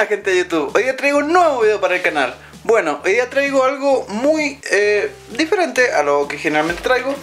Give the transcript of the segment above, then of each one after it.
Buena gente de YouTube, hoy día traigo un nuevo video para el canal. Bueno, hoy día traigo algo muy eh, diferente a lo que generalmente traigo.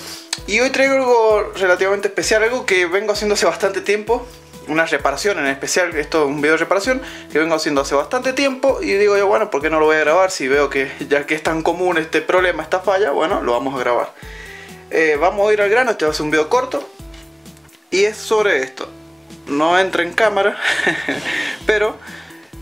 Y hoy traigo algo relativamente especial, algo que vengo haciendo hace bastante tiempo. Una reparación en especial, esto es un video de reparación Que vengo haciendo hace bastante tiempo. Y digo yo, bueno, ¿por qué no lo voy a grabar? Si veo que ya que es tan común este problema, esta falla Bueno, lo vamos a grabar. Eh, Vamos a ir al grano, este va a ser un video corto. Y es sobre esto. No entra en cámara, pero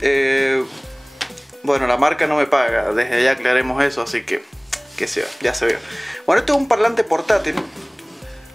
eh, bueno, la marca no me paga, desde ya aclaremos eso, así que, que sea, ya se ve. Bueno, esto es un parlante portátil,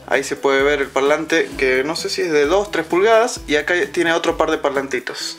ahí se puede ver el parlante que no sé si es de 2, 3 pulgadas, y acá tiene otro par de parlantitos,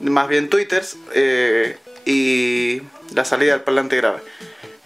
más bien tweeters, eh, y la salida del parlante grave.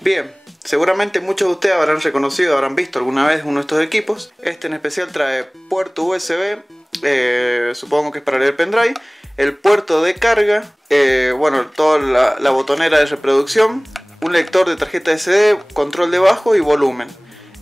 Bien, seguramente muchos de ustedes habrán reconocido, habrán visto alguna vez uno de estos equipos. Este en especial trae puerto USB, eh, supongo que es para leer pendrive, el puerto de carga, eh, bueno, toda la, botonera de reproducción, un lector de tarjeta SD, control de bajo y volumen,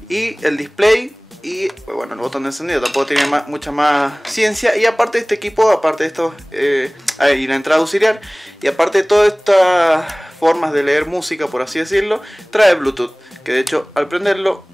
y el display y bueno, el botón de encendido tampoco tiene mucha más ciencia. Y aparte de este equipo, aparte de esto, eh, y la entrada auxiliar, y aparte de todas estas formas de leer música, por así decirlo, trae Bluetooth. Que de hecho, al prenderlo,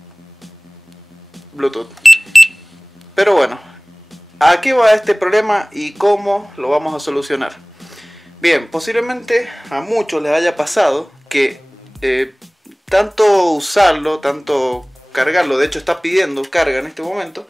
Bluetooth. Pero bueno, ¿A qué va este problema y cómo lo vamos a solucionar? Bien, posiblemente a muchos les haya pasado que eh, tanto usarlo, tanto cargarlo, de hecho está pidiendo carga en este momento,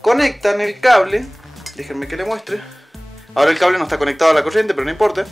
conectan el cable, déjenme que le muestre, ahora el cable no está conectado a la corriente, pero no importa,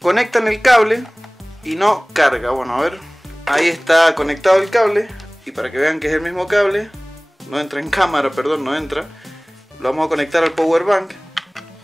conectan el cable y no carga, bueno a ver, ahí está conectado el cable, y para que vean que es el mismo cable, no entra en cámara, perdón, no entra, lo vamos a conectar al power bank.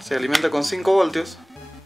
Se alimenta con 5 voltios.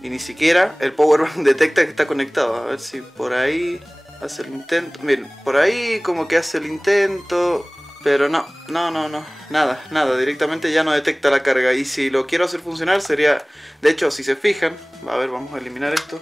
Y ni siquiera el power bank detecta que está conectado. A ver si por ahí hace el intento. Miren, por ahí como que hace el intento. Pero no, no, no, no. Nada, nada. Directamente ya no detecta la carga. Y si lo quiero hacer funcionar sería... De hecho, si se fijan... A ver, vamos a eliminar esto.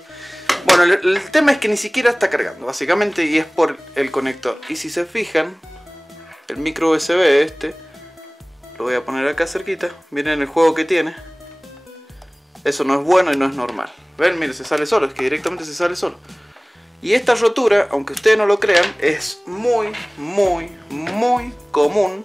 Bueno, el, el tema es que ni siquiera está cargando, básicamente. Y es por el conector. Y si se fijan... El micro USB este lo voy a poner acá cerquita. Miren el juego que tiene. Eso no es bueno y no es normal. Ven, miren, se sale solo. Es que directamente se sale solo. Y esta rotura, aunque ustedes no lo crean, es muy, muy, muy común.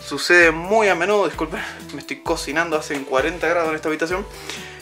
Sucede muy a menudo. Disculpen, me estoy cocinando hace 40 grados en esta habitación.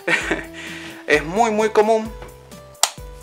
es muy, muy común.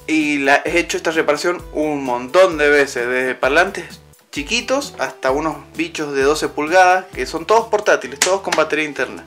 Y he hecho esta reparación un montón de veces. Desde parlantes chiquitos hasta unos bichos de 12 pulgadas, que son todos portátiles, todos con batería interna.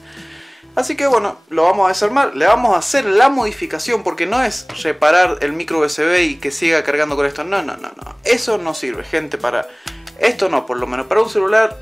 Así que bueno, lo vamos a desarmar, le vamos a hacer la modificación, porque no es reparar el micro USB y que siga cargando con esto, no, no, no, no, eso no sirve, gente, para... Esto no, por lo menos para un celular,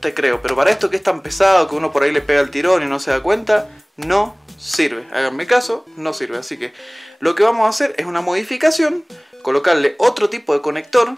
te creo, pero para esto que es tan pesado que uno por ahí le pega el tirón y no se da cuenta, no sirve. Háganme caso, no sirve. Así que lo que vamos a hacer es una modificación, colocarle otro tipo de conector,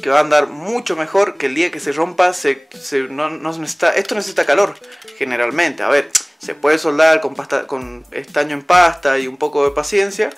que va a andar mucho mejor que el día que se rompa. Se, no, necesita, esto necesita calor, generalmente. A ver, se puede soldar con, pasta, con estaño en pasta y un poco de paciencia.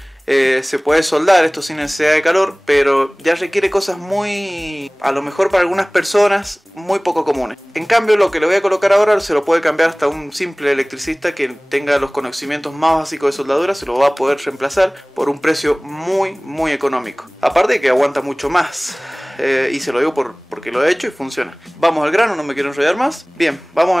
Eh, se puede soldar esto sin necesidad de calor, pero ya requiere cosas muy, a lo mejor para algunas personas, muy poco comunes. En cambio, lo que le voy a colocar ahora se lo puede cambiar hasta un simple electricista que tenga los conocimientos más básicos de soldadura, se lo va a poder reemplazar por un precio muy, muy económico. Aparte de que aguanta mucho más. Eh, y se lo digo por, porque lo he hecho y funciona. Vamos al grano, no me quiero enrollar más. Bien, vamos a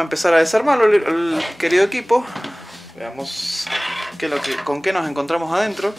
empezar a desarmarlo, el, querido equipo. Veamos qué lo que, con qué nos encontramos adentro.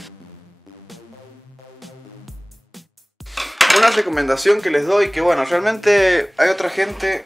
Una recomendación que les doy, que bueno, realmente hay otra gente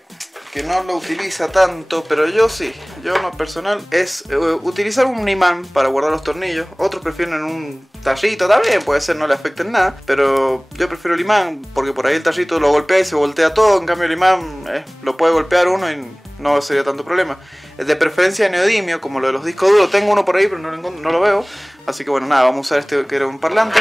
que no lo utiliza tanto, pero yo sí, yo en lo personal, es eh, utilizar un imán para guardar los tornillos. Otros prefieren un tarrito, también puede ser, no le afecten nada, pero yo prefiero el imán porque por ahí el tarrito lo golpea y se voltea todo, en cambio el imán eh, lo puede golpear uno y no sería tanto problema. De preferencia neodimio, como lo de los discos duros, tengo uno por ahí pero no lo, no lo veo, así que bueno, nada, vamos a usar este que era un parlante.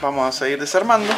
Vamos a seguir desarmando.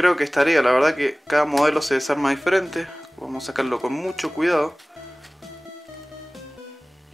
Creo que estaría, la verdad que cada modelo se desarma diferente. Vamos a sacarlo con mucho cuidado.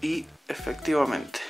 Y efectivamente.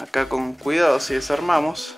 Acá con cuidado si desarmamos.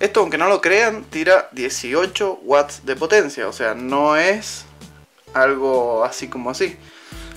Esto, aunque no lo crean, tira 18 watts de potencia, o sea, no es algo así como así.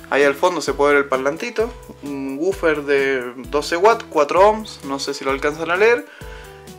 Ahí al fondo se puede ver el parlantito, un woofer de 12 watts, 4 ohms, no sé si lo alcanzan a leer,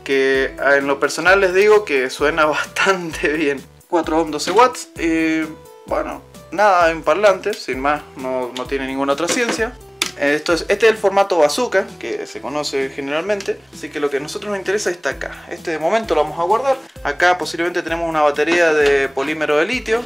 que en lo personal les digo que suena bastante bien. 4 ohms, 12 watts, y bueno, nada en parlantes, sin más, no, no tiene ninguna otra ciencia. Esto es, este es el formato bazooka, que se conoce generalmente, así que lo que a nosotros nos interesa está acá. Este de momento lo vamos a guardar. Acá posiblemente tenemos una batería de polímero de litio,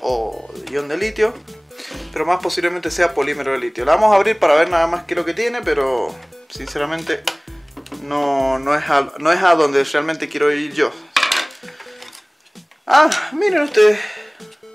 o de ion de litio, pero más posiblemente sea polímero de litio. La vamos a abrir para ver nada más qué es lo que tiene, pero sinceramente no, no, es a, no es a donde realmente quiero ir yo. Ah, miren ustedes,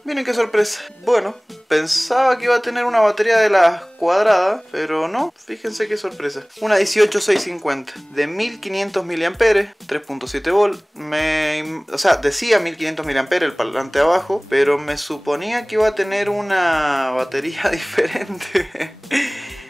Miren qué sorpresa. Bueno, pensaba que iba a tener una batería de las cuadradas, pero no. Fíjense qué sorpresa. Una 18650 de 1500 mAh, 3.7 volt. Me, o sea, decía 1500 mAh el parlante abajo, pero me suponía que iba a tener una batería diferente.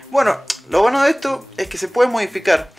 bueno, lo bueno de esto es que se puede modificar.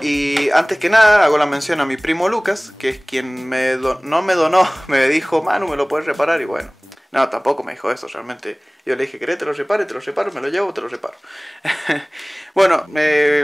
Y antes que nada hago la mención a mi primo Lucas, que es quien me no me donó, me dijo, Manu, me lo puedes reparar y bueno, no, tampoco me dijo eso, realmente. Yo le dije, ¿querés te lo repare? Te lo reparo, me lo llevo, te lo reparo. bueno,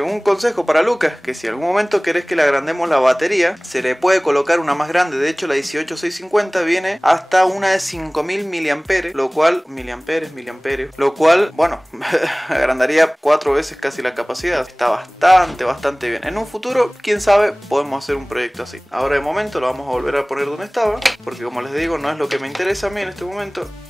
un consejo para Lucas, que si algún momento querés que le agrandemos la batería, se le puede colocar una más grande. De hecho, la 18650 viene hasta una de 5000 mAh, lo cual, miliamperes, miliamperios, lo cual, bueno, agrandaría cuatro veces casi la capacidad. Está bastante, bastante bien. En un futuro, quién sabe, podemos hacer un proyecto así. Ahora de momento lo vamos a volver a poner donde estaba, porque como les digo, no es lo que me interesa a mí en este momento.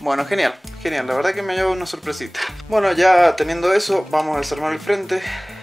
Bueno, genial, genial, la verdad que me lleva una sorpresita. Bueno, ya teniendo eso, vamos a desarmar el frente.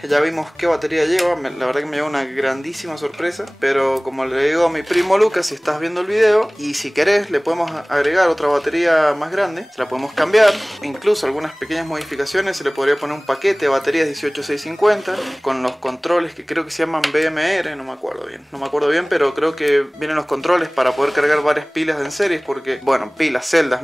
Ya vimos qué batería lleva, la verdad que me lleva una grandísima sorpresa. Pero como le digo a mi primo Lucas, si estás viendo el video, y si querés, le podemos agregar otra batería más grande. Se la podemos cambiar, incluso algunas pequeñas modificaciones. Se le podría poner un paquete de baterías 18650 con los controles que creo que se llaman BMR, no me acuerdo bien. No me acuerdo bien, pero creo que vienen los controles para poder cargar varias pilas en series, porque, bueno, pilas, celdas,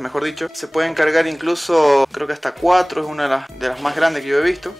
mejor dicho. Se pueden cargar incluso, creo que hasta 4, es una de las, de las más grandes que yo he visto.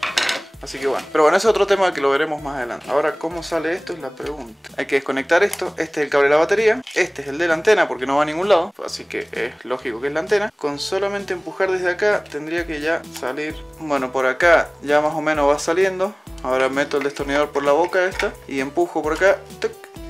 Así que bueno, pero bueno, ese es otro tema que lo veremos más adelante. Ahora, ¿cómo sale esto? Es la pregunta. Hay que desconectar esto. Este es el cable de la batería. Este es el de la antena porque no va a ningún lado. Así que es lógico que es la antena. Con solamente empujar desde acá tendría que ya salir. Bueno, por acá ya más o menos va saliendo. Ahora meto el destornillador por la boca esta y empujo por acá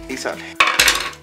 y sale.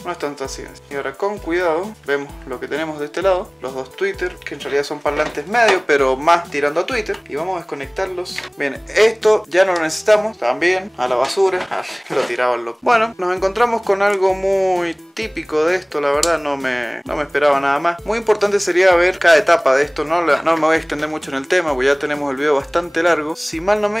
No es tanta ciencia. Y ahora con cuidado vemos lo que tenemos de este lado, los dos Twitter, que en realidad son parlantes medios, pero más tirando a Twitter. Y vamos a desconectarlos. Bien, esto ya no lo necesitamos, también a la basura. Ah, lo tiraba loco. Bueno, nos encontramos con algo muy típico de esto, la verdad no me, no me esperaba nada más. Muy importante sería ver cada etapa de esto, no, no me voy a extender mucho en el tema, porque ya tenemos el video bastante largo. Si mal no me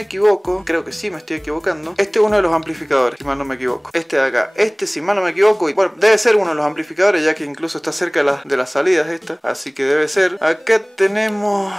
equivoco, creo que sí me estoy equivocando, este es uno de los amplificadores, si mal no me equivoco. Este de acá, este si mal no me equivoco, y bueno, debe ser uno de los amplificadores, ya que incluso está cerca de, la, de las salidas esta, así que debe ser. Acá tenemos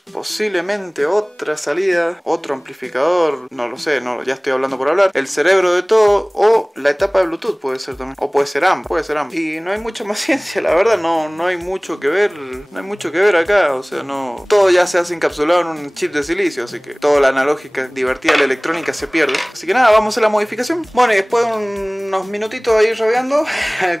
posiblemente otra salida, otro amplificador, no lo sé, no, ya estoy hablando por hablar, el cerebro de todo o la etapa de Bluetooth puede ser también, o puede ser ambos, puede ser ambos. Y no hay mucha más ciencia, la verdad, no, no hay mucho que ver, no hay mucho que ver acá, o sea, no, todo ya se hace encapsulado en un chip de silicio, así que toda la analógica divertida la electrónica se pierde. Así que nada, vamos a la modificación. Bueno, y después de unos minutitos ahí rabeando,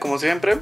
como siempre,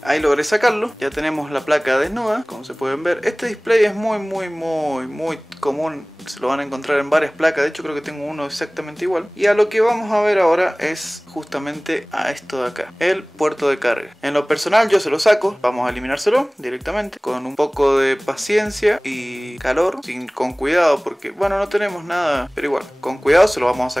Ahí logré sacarlo. Ya tenemos la placa desnuda, como se pueden ver. Este display es muy, muy, muy, muy común. Se lo van a encontrar en varias placas. De hecho, creo que tengo uno exactamente igual. Y a lo que vamos a ver ahora es justamente a esto de acá. El puerto de carga. En lo personal yo se lo saco. Vamos a eliminárselo directamente. Con un poco de paciencia y calor. Sin, con cuidado porque, bueno, no tenemos nada. Pero igual, con cuidado se lo vamos a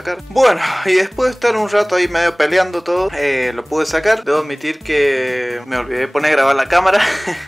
sacar. Bueno, y después de estar un rato ahí medio peleando todo, eh, lo pude sacar. Debo admitir que me olvidé olvidé poner a grabar la cámara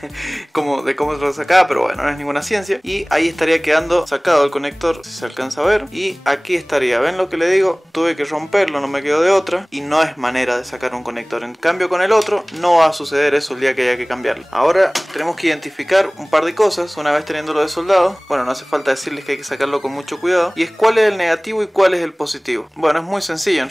como de cómo se lo sacaba, pero bueno, no es ninguna ciencia. Y ahí estaría quedando sacado el conector, si se alcanza a ver. Y aquí estaría, ¿ven lo que le digo? Tuve que romperlo, no me quedo de otra. Y no es manera de sacar un conector. En cambio con el otro, no va a suceder eso el día que haya que cambiarlo. Ahora tenemos que identificar un par de cosas, una vez teniéndolo de soldado. Bueno, no hace falta decirles que hay que sacarlo con mucho cuidado. Y es cuál es el negativo y cuál es el positivo. Bueno, es muy sencillo, en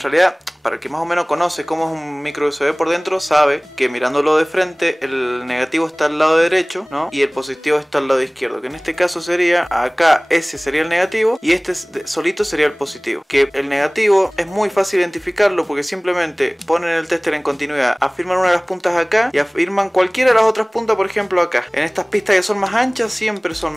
realidad para el que más o menos conoce cómo es un micro USB por dentro, sabe que mirándolo de frente, el negativo está al lado derecho, ¿no? Y el positivo está al lado izquierdo, que en este caso sería acá, ese sería el negativo y este solito sería el positivo. Que el negativo es muy fácil identificarlo porque simplemente ponen el tester en continuidad, afirman una de las puntas acá y afirman cualquiera de las otras puntas, por ejemplo acá. En estas pistas que son más anchas, siempre son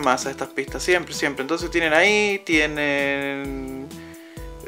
masas estas pistas, siempre, siempre. Entonces tienen ahí, tienen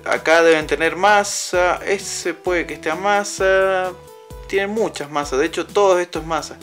acá deben tener masa, ese puede que esté a masa, tienen muchas masas, de hecho todo esto es masa.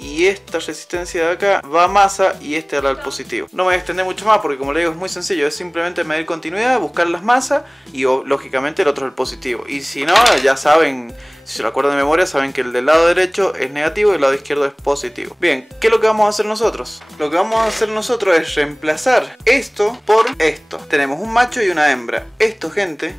Y esta resistencia de acá va a masa y este al positivo. No me voy a extender mucho más porque como le digo es muy sencillo, es simplemente medir continuidad, buscar las masas y lógicamente el otro es positivo. Y si no, ya saben si se lo acuerdan de memoria, saben que el del lado derecho es negativo y el lado izquierdo es positivo. Bien, ¿qué es lo que vamos a hacer nosotros? Lo que vamos a hacer nosotros es reemplazar esto por esto. Tenemos un macho y una hembra. Esto, gente,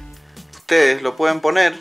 ustedes lo pueden poner,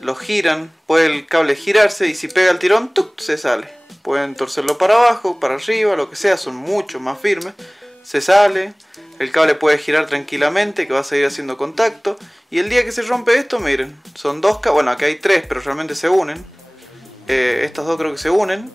lo giran, puede el cable girarse y si pega el tirón, ¡tuc! se sale. Pueden torcerlo para abajo, para arriba, lo que sea, son mucho más firmes. Se sale, el cable puede girar tranquilamente, que va a seguir haciendo contacto. Y el día que se rompe esto, miren, son dos cables, bueno, acá hay tres, pero realmente se unen. Eh, estas dos creo que se unen.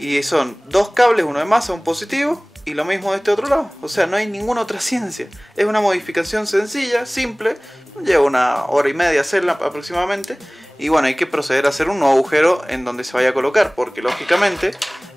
Y son dos cables, uno de masa, un positivo, y lo mismo de este otro lado. O sea, no hay ninguna otra ciencia. Es una modificación sencilla, simple, lleva una hora y media hacerla aproximadamente. Y bueno, hay que proceder a hacer un nuevo agujero en donde se vaya a colocar, porque lógicamente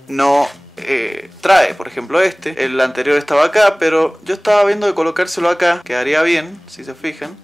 no eh, trae, por ejemplo este. El anterior estaba acá, pero yo estaba viendo de colocárselo acá, quedaría bien, si se fijan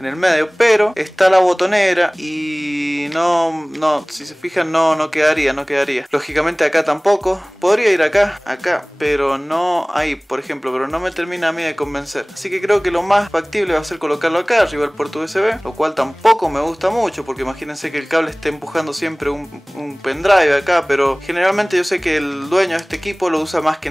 en el medio, pero está la botonera y no, no, si se fijan no, no quedaría, no quedaría. Lógicamente acá tampoco, podría ir acá, acá, pero no ahí, por ejemplo, pero no me termina a mí de convencer. Así que creo que lo más factible va a ser colocarlo acá, arriba del puerto USB, lo cual tampoco me gusta mucho, porque imagínense que el cable esté empujando siempre un, un pendrive acá, pero generalmente yo sé que el dueño de este equipo lo usa más que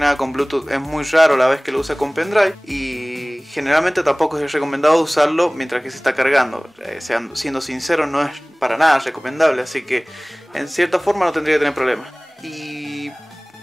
nada con Bluetooth, es muy raro la vez que lo usa con pendrive y generalmente tampoco es recomendado usarlo mientras que se está cargando. Eh, siendo sincero, no es para nada recomendable, así que en cierta forma no tendría que tener problemas. Y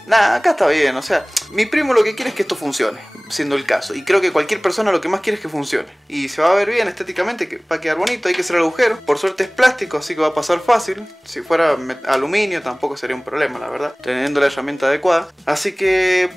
nada, acá está bien, o sea, mi primo lo que quiere es que esto funcione, siendo el caso. Y creo que cualquier persona lo que más quiere es que funcione. Y se va a ver bien estéticamente, que va a quedar bonito, hay que hacer el agujero. Por suerte es plástico, así que va a pasar fácil. Si fuera aluminio tampoco sería un problema, la verdad, teniendo la herramienta adecuada. Así que,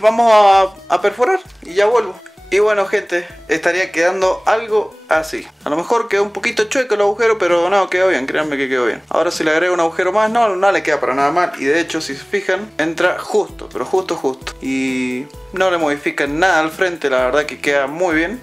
vamos a perforar y ya vuelvo. Y bueno gente, estaría quedando algo así. A lo mejor quedó un poquito chueco el agujero, pero no, quedó bien, créanme que quedó bien. Ahora si le agrego un agujero más, no, no le queda para nada mal. Y de hecho, si se fijan, entra justo, pero justo, justo. Y no le modifican nada al frente, la verdad que queda muy bien.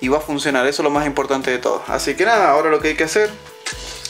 Y va a funcionar, eso es lo más importante de todo. Así que nada, ahora lo que hay que hacer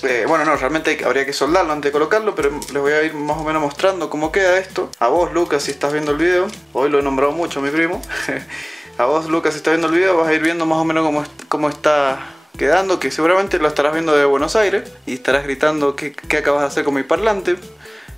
eh, bueno, no, realmente habría que soldarlo antes de colocarlo, pero les voy a ir más o menos mostrando cómo queda esto. A vos, Lucas, si estás viendo el video. Hoy lo he nombrado mucho a mi primo. vos, Lucas, si estás viendo el video, vas a ir viendo más o menos cómo, cómo está quedando, que seguramente lo estarás viendo de Buenos Aires y estarás gritando qué, acabas de hacer con mi parlante.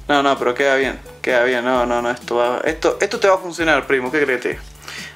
No, no, pero queda bien, queda bien, no, no, no, esto esto, esto te va a funcionar, primo, ¿qué crees?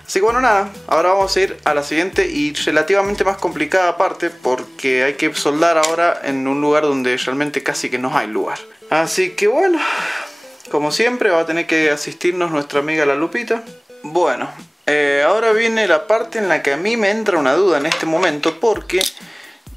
Así que bueno, nada, ahora vamos a ir a la siguiente y relativamente más complicada parte porque hay que soldar ahora en un lugar donde realmente casi que no hay lugar. Así que bueno, como siempre va a tener que asistirnos nuestra amiga la Lupita. Bueno, eh, ahora viene la parte en la que a mí me entra una duda en este momento porque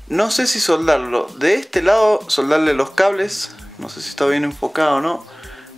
no sé si soldarlo de este lado, soldarle los cables, no sé si está bien enfocado o no,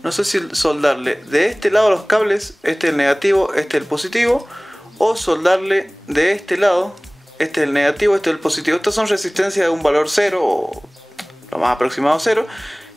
no sé si soldarle de este lado los cables, este es el negativo, este es el positivo, o soldarle de este lado, este es el negativo, este es el positivo. Estas son resistencias de un valor cero o lo más aproximado cero,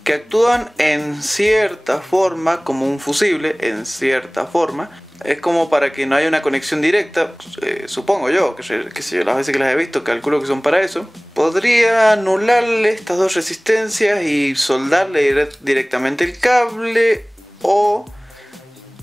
que actúan en cierta forma como un fusible, en cierta forma, es como para que no haya una conexión directa, eh, supongo yo, que, que sé yo, las veces que las he visto, calculo que son para eso. Podría anularle estas dos resistencias y soldarle directamente el cable o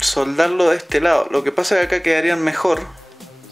soldarlo de este lado. Lo que pasa es que acá quedarían mejor.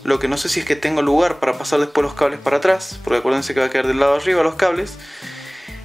Lo que no sé si es que tengo lugar para pasar después los cables para atrás, porque acuérdense que va a quedar del lado arriba los cables.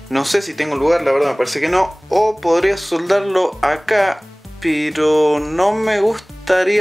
No sé si tengo lugar, la verdad me parece que no. O podría soldarlo acá, pero no me gusta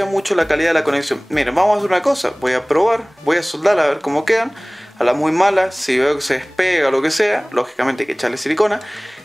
mucho la calidad de la conexión. Miren, vamos a hacer una cosa. Voy a probar, voy a soldar a ver cómo quedan. A la muy mala, si veo que se despega o lo que sea, lógicamente hay que echarle silicona.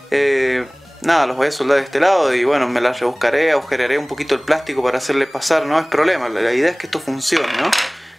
Eh, nada, los voy a soldar de este lado y bueno, me las rebuscaré, agujerearé un poquito el plástico para hacerle pasar, no es problema. La idea es que esto funcione, ¿no?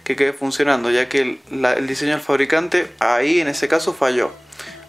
que quede funcionando, ya que el diseño del fabricante ahí en ese caso falló.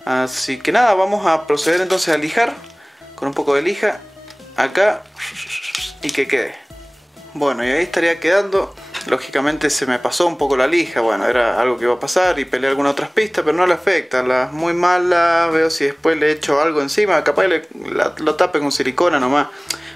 Así que nada, vamos a proceder entonces a lijar con un poco de lija acá y que quede. Bueno, y ahí estaría quedando. Lógicamente se me pasó un poco la lija, bueno, era algo que iba a pasar y peleé algunas otras pistas, pero no le afecta. Las muy malas, veo si después le echo algo encima, capaz le, lo tape con silicona nomás,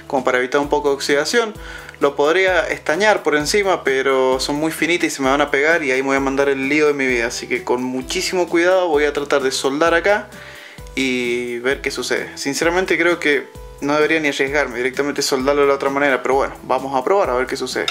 como para evitar un poco de oxidación. Lo podría estañar por encima, pero son muy finitas y se me van a pegar y ahí me voy a mandar el lío de mi vida. Así que con muchísimo cuidado voy a tratar de soldar acá y ver qué sucede. Sinceramente creo que no debería ni arriesgarme, directamente soldarlo de la otra manera, pero bueno, vamos a probar a ver qué sucede.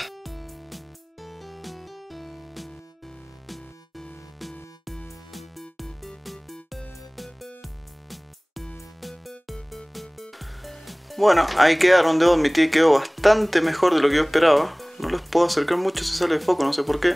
Bueno, ahí quedaron, debo admitir que quedó bastante mejor de lo que yo esperaba. No les puedo acercar mucho, se sale de foco, no sé por qué.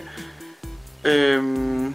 Em,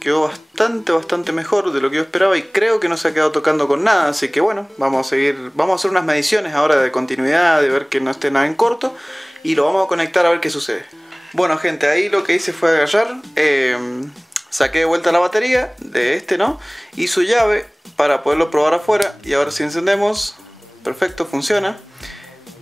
quedó bastante, bastante mejor de lo que yo esperaba y creo que no se ha quedado tocando con nada. Así que bueno, vamos a seguir, vamos a hacer unas mediciones ahora de continuidad, de ver que no esté nada en corto y lo vamos a conectar a ver qué sucede. Bueno gente, ahí lo que hice fue agarrar, em, saqué de vuelta la batería de este, ¿no? Y su llave para poderlo probar afuera y ahora si encendemos perfecto, funciona.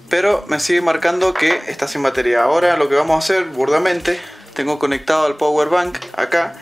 Pero me sigue marcando que está sin batería. Ahora lo que vamos a hacer burdamente, tengo conectado al power bank acá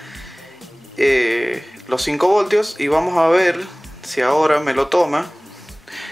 eh, los 5 voltios y vamos a ver si ahora me lo toma.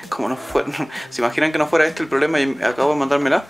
Como no fue, se imaginan que no fuera este el problema y acabo de mandármela.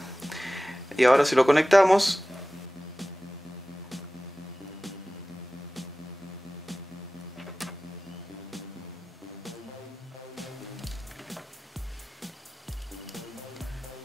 Y ahora si lo conectamos,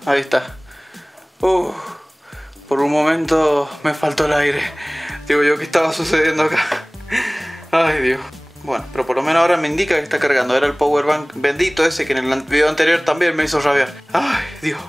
Ahí está. por un momento me faltó el aire. Digo yo, ¿qué estaba sucediendo acá? Ay, Dios. Bueno, pero por lo menos ahora me indica que está cargando. Era el power bank bendito ese que en el video anterior también me hizo rabiar. Ay, Dios.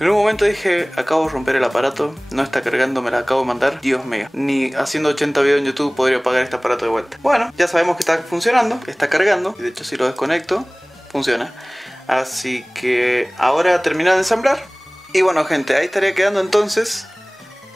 En un momento dije, acabo de romper el aparato, no está cargando, me la acabo de mandar. Dios mío, ni haciendo 80 videos en YouTube podría apagar este aparato de vuelta. Bueno, ya sabemos que está funcionando, está cargando. Y de hecho si lo desconecto, funciona. Así que ahora terminar de ensamblar. Y bueno gente, ahí estaría quedando entonces.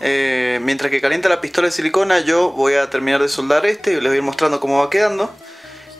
Eh, mientras que calienta la pistola de silicona yo voy a terminar de soldar este y les voy a ir mostrando cómo va quedando.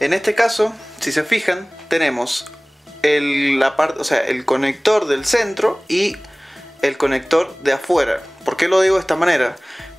En este caso, si se fijan, tenemos el, la o sea, el conector del centro y el conector de afuera. ¿Por qué lo digo de esta manera?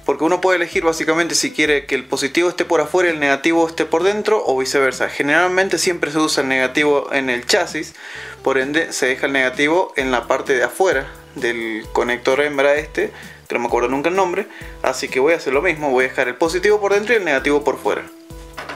porque uno puede elegir básicamente si quiere que el positivo esté por afuera y el negativo esté por dentro o viceversa. Generalmente siempre se usa el negativo en el chasis, por ende se deja el negativo en la parte de afuera del conector hembra este, que no me acuerdo nunca el nombre, así que voy a hacer lo mismo, voy a dejar el positivo por dentro y el negativo por fuera.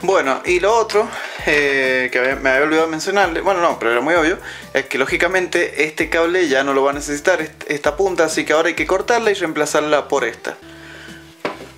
Bueno, y lo otro eh, que me había olvidado mencionarle, bueno no, pero era muy obvio, es que lógicamente este cable ya no lo va a necesitar, esta punta, así que ahora hay que cortarla y reemplazarla por esta.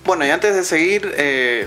Bueno, y antes de seguir, eh,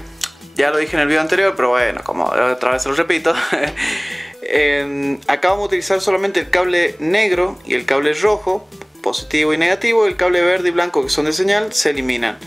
ya lo dije en el video anterior, pero bueno, como otra vez lo repito. acá vamos a utilizar solamente el cable negro y el cable rojo, positivo y negativo, el cable verde y blanco que son de señal se eliminan.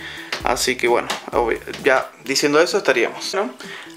Así que bueno, ya diciendo eso estaríamos.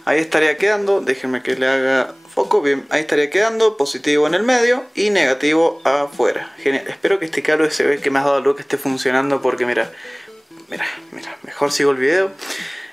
Ahí estaría quedando, déjenme que le haga foco, bien, ahí estaría quedando, positivo en el medio y negativo afuera. Espero que este cable se que me has dado luz que esté funcionando porque mira, mira, mira, mejor sigo el video.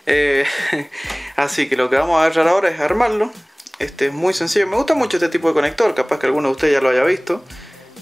Eh, así que lo que vamos a agarrar ahora es armarlo. Este es muy sencillo. Me gusta mucho este tipo de conector. Capaz que alguno de ustedes ya lo haya visto.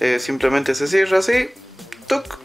Eh, simplemente se cierra así. Tuc.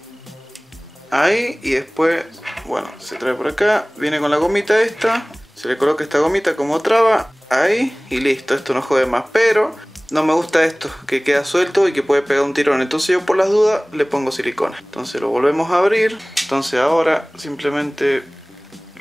Ahí. Y después, bueno, se trae por acá. Viene con la gomita esta. Se le coloca esta gomita como traba. Ahí. Y listo. Esto no jode más. Pero no me gusta esto, que queda suelto y que puede pegar un tirón. Entonces yo por las dudas le pongo silicona. Entonces lo volvemos a abrir. Entonces ahora simplemente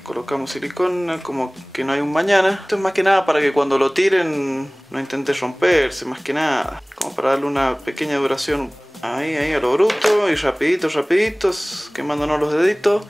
colocamos silicona como que no hay un mañana. Esto es más que nada para que cuando lo tiren no intente romperse, más que nada. Como para darle una pequeña duración ahí, ahí a lo bruto y rapidito, rapidito, quemándonos los deditos.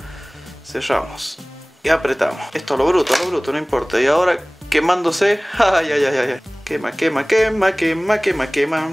Cerramos y apretamos. Esto a lo bruto, a lo bruto, no importa. Y ahora quemándose, ay, ay, ay, ay. Quema, quema, quema, quema, quema, quema.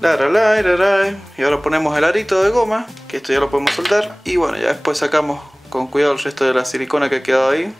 La, la, la, Y ahora ponemos el arito de goma, que esto ya lo podemos soltar. Y bueno, ya después sacamos con cuidado el resto de la silicona que ha quedado ahí.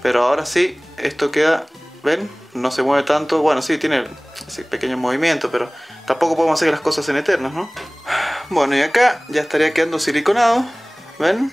Pero ahora sí, esto queda, ¿ven? No se mueve tanto. Bueno, sí, tiene ese pequeño movimiento, pero tampoco podemos hacer las cosas en eternas, ¿no? Bueno, y acá ya estaría quedando siliconado, ¿ven?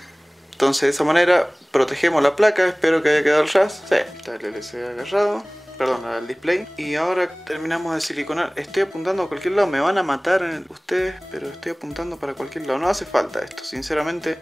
Entonces de esa manera protegemos la placa, espero que haya quedado el RAS. Sí, está el LCD agarrado perdón, al display. Y ahora terminamos de siliconar. Estoy apuntando a cualquier lado, me van a matar ustedes, pero estoy apuntando para cualquier lado. No hace falta esto, sinceramente.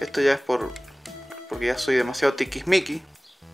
Esto ya es por porque ya soy demasiado tiquismiqui.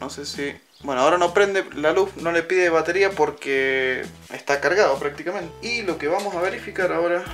No sé si... Bueno, ahora no prende la luz, no le pide batería porque está cargado prácticamente. Y lo que vamos a verificar ahora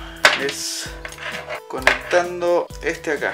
es conectando este acá,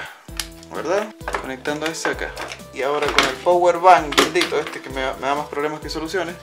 ¿verdad? Conectando este acá. Y ahora con el power bank, bendito, este que me, me da más problemas que soluciones.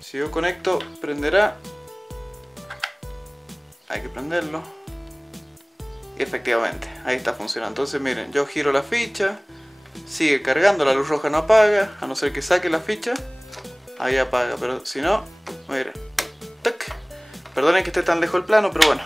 Si yo conecto, prenderá. Hay que prenderlo. Y efectivamente, ahí está funcionando. Entonces miren, yo giro la ficha. Sigue cargando, la luz roja no apaga. A no ser que saque la ficha. Ahí apaga, pero si no, miren. Tac. Perdonen que esté tan lejos el plano, pero bueno.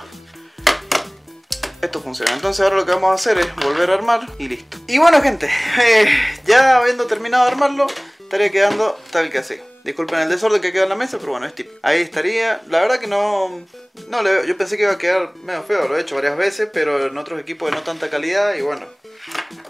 Esto funciona. Entonces ahora lo que vamos a hacer es volver a armar y listo. Y bueno gente, eh, ya habiendo terminado de armarlo, estaría quedando tal que así. Disculpen el desorden que queda en la mesa, pero bueno, es típico. Ahí estaría. La verdad que no. No le Yo pensé que iba a quedar medio feo, lo he hecho varias veces, pero en otros equipos de no tanta calidad y bueno.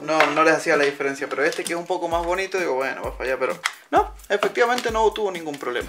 No, no les hacía la diferencia. Pero este que es un poco más bonito, digo, bueno, va a fallar, pero. No, efectivamente no tuvo ningún problema.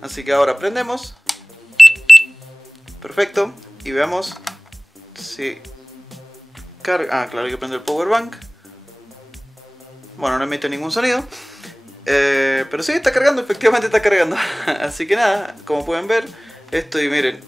Así que ahora prendemos. Perfecto. Y veamos si carga. Ah, claro, hay que prender el power bank. Bueno, no emite ningún sonido. Eh, pero sí, está cargando, efectivamente está cargando. Así que nada, como pueden ver, esto y miren,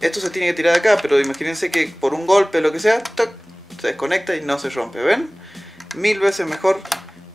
esto se tiene que tirar de acá, pero imagínense que por un golpe, lo que sea, se desconecta y no se rompe, ¿ven? Mil veces mejor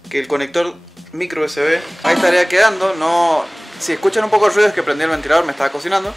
que el conector micro USB. Ahí estaría quedando, no... Si escuchan un poco el ruido es que prendí el ventilador, me estaba cocinando.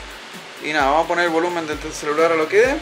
Y nada, vamos a poner el volumen del celular a lo que dé.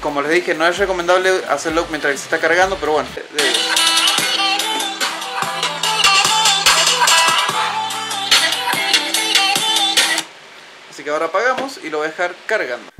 Como les dije, no es recomendable hacerlo mientras se está cargando, pero bueno. que ahora apagamos y lo voy a dejar cargando.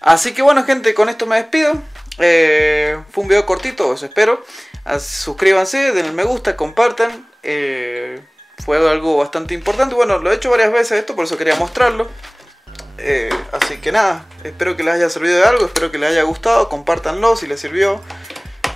Así que bueno gente, con esto me despido. Eh, fue un video cortito, os espero. suscríbanse, denle me gusta, compartan. Eh, fue algo bastante importante. Bueno, lo he hecho varias veces esto, por eso quería mostrarlo. Eh, así que nada, espero que les haya servido de algo, espero que les haya gustado, compártanlo si les sirvió,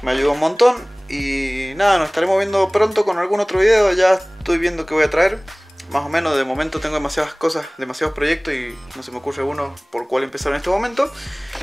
me ayudó un montón. Y nada, nos estaremos viendo pronto con algún otro video, ya estoy viendo que voy a traer más o menos de momento tengo demasiadas cosas, demasiados proyectos y no se me ocurre uno por cuál empezar en este momento.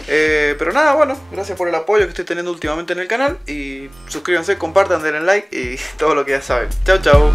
Eh, pero nada, bueno, gracias por el apoyo que estoy teniendo últimamente en el canal y suscríbanse, compartan, denle like y todo lo que ya saben. Chao, chao.